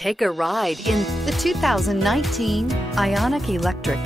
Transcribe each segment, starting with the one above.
Take a ride in the 2019 Ioniq Electric.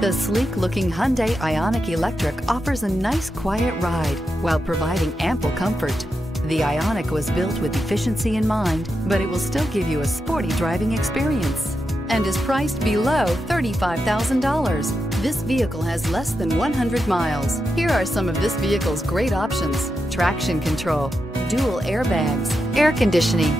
The sleek-looking Hyundai Ioniq Electric offers a nice quiet ride while providing ample comfort. The Ioniq was built with efficiency in mind, but it will still give you a sporty driving experience and is priced below $35,000. This vehicle has less than 100 miles. Here are some of this vehicle's great options. Traction control, dual airbags, air conditioning,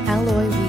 alloy wheels,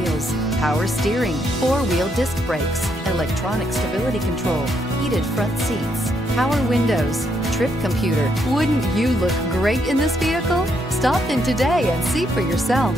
power steering, four-wheel disc brakes, electronic stability control, heated front seats, power windows, trip computer. Wouldn't you look great in this vehicle? Stop in today and see for yourself.